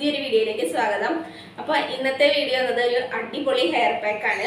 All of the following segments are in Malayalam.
പുതിയൊരു വീഡിയോയിലേക്ക് സ്വാഗതം. അപ്പോൾ ഇന്നത്തെ വീഡിയോ എന്നത് ഒരു അടിപൊളി ഹെയർ പാക്ക് ആണ്.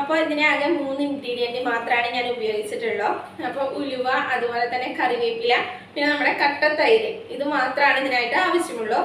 അപ്പോൾ ഇതിനാകെ മൂന്ന് ഇൻഗ്രീഡിയന്റ് മാത്രമാണ് ഞാൻ ഉപയോഗിച്ചിട്ടുള്ളൂ. അപ്പോൾ ഉലുവ അതുപോലെ തന്നെ കറിവേപ്പില പിന്നെ നമ്മുടെ കട്ടത്തൈര് ഇത് മാത്രമാണ് ഇതിനായിട്ട് ആവശ്യമുള്ളൂ.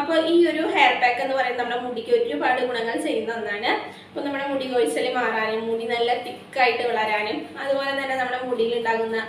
അപ്പോൾ ഈ ഒരു ഹെയർ പാക്ക് എന്ന് പറയുന്നത് നമ്മുടെ മുടിക്ക് ഒരുപാട് ഗുണങ്ങൾ ചെയ്യുന്ന ഒന്നാണ്. അപ്പോൾ നമ്മുടെ മുടി കൊഴിച്ചൽ മാറാനും മുടി നല്ല തിക്കായിട്ട് വളരാനും അതുപോലെ തന്നെ നമ്മുടെ മുടിയിൽ ഉണ്ടാകുന്ന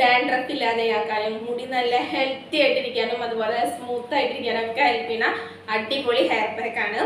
ഡാൻഡ്രഫ് ഇല്ലാതെയാക്കാനും മുടി നല്ല ഹെൽത്തി ആയിട്ടിരിക്കാനും അതുപോലെ സ്മൂത്ത് ആയിട്ടിരിക്കാനും ഒക്കെ ഹെൽപ്പ് ചെയ്യുന്ന അടിപൊളി ഹെയർ പാക്ക് ആണ്.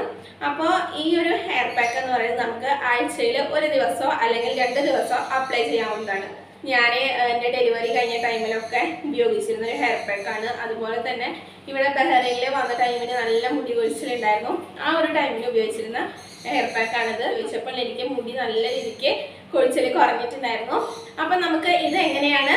അപ്പോൾ ഈ ഒരു ഹെയർ പാക്ക് എന്ന് പറയുന്നത് നമുക്ക് ആഴ്ചയിൽ ഒരു ദിവസമോ അല്ലെങ്കിൽ രണ്ട് ദിവസമോ അപ്ലൈ ചെയ്യാവുന്നതാണ്. ഞാൻ എന്റെ ഡെലിവറി കഴിഞ്ഞ ടൈമിലൊക്കെ ഉപയോഗിച്ചിരുന്ന ഒരു ഹെയർ പാക്കാണ് അതുപോലെ തന്നെ ഇവിടെ ബഹ്റൈനിൽ വന്ന ടൈമിൽ നല്ല മുടി കൊഴിച്ചിലുണ്ടായിരുന്നു ആ ഒരു ടൈമിൽ ഉപയോഗിച്ചിരുന്ന ഹെയർ പാക്കാണിത് ഉപയോഗിച്ചപ്പോൾ എനിക്ക് മുടി നല്ല രീതിക്ക് കൊഴിച്ചിൽ കുറഞ്ഞിട്ടുണ്ടായിരുന്നു. അപ്പം നമുക്ക് ഇത് എങ്ങനെയാണ്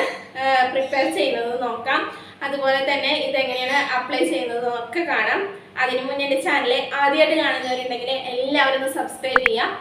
പ്രിപ്പയർ ചെയ്യുന്നത് നോക്കാം. അതുപോലെ തന്നെ ഇതെങ്ങനെയാണ് അപ്ലൈ ചെയ്യുന്നത് ഒക്കെ കാണാം. അതിനു മുന്നേ എന്റെ ചാനൽ ആദ്യമായിട്ട് കാണുന്നവരുണ്ടെങ്കിൽ എല്ലാവരും ഒന്ന് സബ്സ്ക്രൈബ് ചെയ്യാം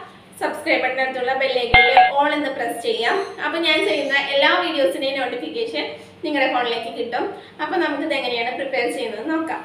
സബ്സ്ക്രൈബ് ബട്ടനടുത്തുള്ള ബെല്ലൈക്കണിൽ ഓൾ എന്ന് പ്രസ് ചെയ്യാം അപ്പോൾ ഞാൻ ചെയ്യുന്ന എല്ലാ വീഡിയോസിന്റെയും നോട്ടിഫിക്കേഷൻ നിങ്ങളുടെ ഫോണിലേക്ക് കിട്ടും. അപ്പോൾ നമുക്കിത് എങ്ങനെയാണ് പ്രിപ്പയർ ചെയ്യുന്നത് നോക്കാം.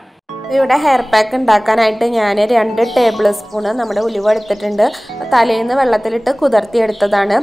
ഇവിടെ ഹെയർ പാക്ക് ഉണ്ടാക്കാനായിട്ട് ഞാൻ രണ്ട് ടേബിൾ സ്പൂണ് നമ്മുടെ ഉലുവ എടുത്തിട്ടുണ്ട്. തലയിൽ തലേന്ന് വെള്ളത്തിലിട്ട് കുതിർത്തിയെടുത്തതാണ്.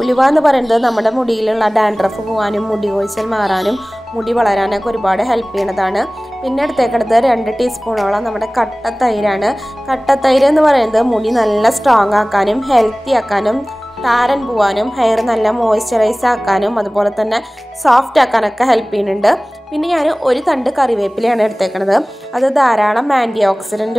ഉലുവ എന്ന് പറയുന്നത് നമ്മുടെ മുടിയിലുള്ള ഡാൻഡ്രഫ് പോകാനും മുടി കൊഴിച്ചൽ മാറാനും മുടി വളരാനൊക്കെ ഒരുപാട് ഹെൽപ്പ് ചെയ്യണതാണ്. പിന്നെ എടുത്തേക്കുന്നത് രണ്ട് ടീസ്പൂണോളം നമ്മുടെ കട്ട തൈരാണ്. കട്ട തൈര് എന്ന് പറയുന്നത് മുടി നല്ല സ്ട്രോങ് ആക്കാനും ഹെൽത്തി ആക്കാനും താരൻ പോവാനും ഹെയർ നല്ല മോയ്സ്ചറൈസ് ആക്കാനും അതുപോലെ തന്നെ സോഫ്റ്റ് ആക്കാനൊക്കെ ഹെൽപ്പ് ചെയ്യുന്നുണ്ട്. പിന്നെ ഞാൻ ഒരു തണ്ട് കറിവേപ്പിലയാണ് എടുത്തേക്കണത്. അത് ധാരാളം ആന്റി ഓക്സിഡന്റ്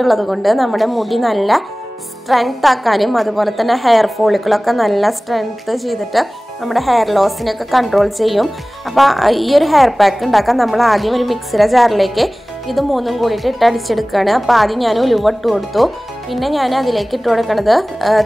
ഉള്ളതുകൊണ്ട് നമ്മുടെ മുടി നല്ല സ്ട്രെങ്ത് ആക്കാനും അതുപോലെ തന്നെ ഹെയർ ഫോളിക്കിളൊക്കെ നല്ല സ്ട്രെങ്ത് ചെയ്തിട്ട് നമ്മുടെ ഹെയർ ലോസിനൊക്കെ കൺട്രോൾ ചെയ്യും. അപ്പോൾ ഈ ഒരു ഹെയർ പാക്ക് ഉണ്ടാക്കാൻ നമ്മൾ ആദ്യം ഒരു മിക്സിയുടെ ജാറിലേക്ക് ഇത് മൂന്നും കൂടിയിട്ട് ഇട്ട് അടിച്ചെടുക്കുകയാണ്. അപ്പോൾ ആദ്യം ഞാൻ ഉലുവ ഇട്ട് കൊടുത്തു. പിന്നെ ഞാൻ അതിലേക്ക് ഇട്ട് കൊടുക്കണത്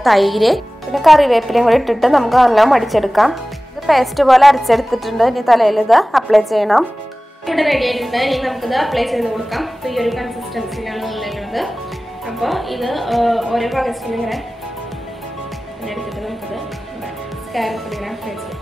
തൈര്. പിന്നെ കറിവേപ്പിലയും കൂടി ഇട്ടിട്ട് നമുക്ക് നല്ലോണം അടിച്ചെടുക്കാം. ഇത് പേസ്റ്റ് പോലെ അരച്ചെടുത്തിട്ടുണ്ട്. ഇനി തലയിൽ ഇത് അപ്ലൈ ചെയ്യണം. ഇവിടെ റെഡി ആയിട്ടുണ്ട്. ഇനി നമുക്കിത് അപ്ലൈ ചെയ്ത് കൊടുക്കാം. അപ്പോൾ ഈ ഒരു കൺസിസ്റ്റൻസിയിലാണ് വന്നേക്കുന്നത് അപ്പോൾ ഇത് ഓരോ പകച്ചിലും ഇങ്ങനെ എടുത്തിട്ട് നമുക്കിത് സ്കാൽപ്പിൽ ഇങ്ങനെ അപ്ലൈ ചെയ്യാം.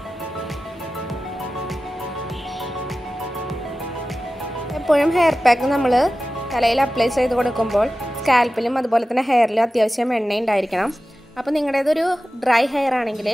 എപ്പോഴും ഹെയർ പാക്ക് നമ്മൾ തലയിൽ അപ്ലൈ ചെയ്ത് കൊടുക്കുമ്പോൾ സ്കാൽപ്പിലും അതുപോലെ തന്നെ ഹെയറിലും അത്യാവശ്യം എണ്ണ ഉണ്ടായിരിക്കണം. അപ്പോൾ നിങ്ങളുടേതൊരു ഡ്രൈ ഹെയർ ആണെങ്കിൽ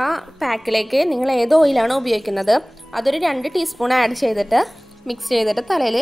ആ പാക്കിലേക്ക് നിങ്ങൾ ഏത് ഓയിലാണോ ഉപയോഗിക്കുന്നത്? അതൊരു രണ്ട് ടീസ്പൂൺ ആഡ് ചെയ്തിട്ട് മിക്സ് ചെയ്തിട്ട് തലയിൽ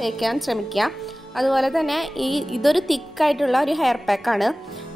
തേക്കാൻ ശ്രമിക്കുക. അതുപോലെ തന്നെ ഈ ഇതൊരു തിക്കായിട്ടുള്ള ഒരു ഹെയർ പാക്കാണ്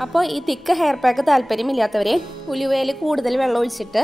അപ്പോൾ ഈ തിക്ക് ഹെയർ പാക്ക് താല്പര്യമില്ലാത്തവർ ഉലുവയിൽ കൂടുതൽ വെള്ളം ഒഴിച്ചിട്ട്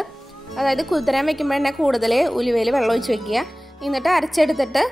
അതായത് കുതിരാൻ വെക്കുമ്പോൾ തന്നെ കൂടുതൽ ഉലുവയിൽ വെള്ളം ഒഴിച്ച് വെക്കുക. എന്നിട്ട് അരച്ചെടുത്തിട്ട്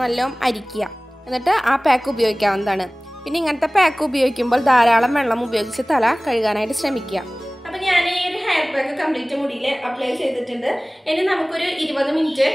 നല്ലോണം അരിക്കുക. എന്നിട്ട് ആ പാക്ക് ഉപയോഗിക്കാവുന്നതാണ്. പിന്നെ ഇങ്ങനത്തെ പാക്ക് ഉപയോഗിക്കുമ്പോൾ ധാരാളം വെള്ളം ഉപയോഗിച്ച് തല കഴുകാനായിട്ട് ശ്രമിക്കുക. ഈ ബാഗ് കംപ്ലീറ്റ് മുടിയിൽ അപ്ലൈ ചെയ്തിട്ടുണ്ട്. ഇനി നമുക്കൊരു ഇരുപത് മിനിറ്റ്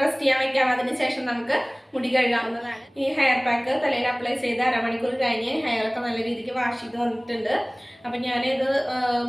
റെസ്റ്റ് ചെയ്യാൻ വെക്കാം അതിന് ശേഷം നമുക്ക് മുടി കഴുകാവുന്നതാണ്. ഈ ഹെയർ പാക്ക് തലയിൽ അപ്ലൈ ചെയ്ത് അരമണിക്കൂർ കഴിഞ്ഞ് ഹെയർ ഒക്കെ നല്ല രീതിക്ക് വാഷ് ചെയ്ത് വന്നിട്ടുണ്ട്. അപ്പൊ ഞാനിത്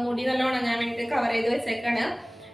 മുടി നല്ല ഉണങ്ങാൻ വേണ്ടിയിട്ട് കവർ ചെയ്ത് വെച്ചേക്കാണ്.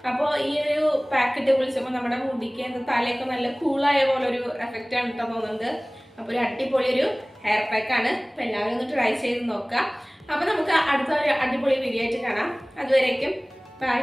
അപ്പോൾ ഈ ഒരു പാക്കറ്റ് കുളിച്ചപ്പോൾ നമ്മുടെ മുടിക്ക് തലയൊക്കെ നല്ല കൂളായ പോലെ ഒരു എഫക്റ്റ് ആണ് കേട്ടോ തോന്നുന്നുണ്ട്. അപ്പോൾ ഒരു അടിപൊളി ഒരു ഹെയർ പാക്കാണ് അപ്പോൾ എല്ലാവരും ഒന്ന് ട്രൈ ചെയ്ത് നോക്കുക അപ്പോൾ നമുക്ക് അടുത്ത ഒരു അടിപൊളി വീഡിയോ ആയിട്ട് കാണാം. അതുവരേക്കും ബൈ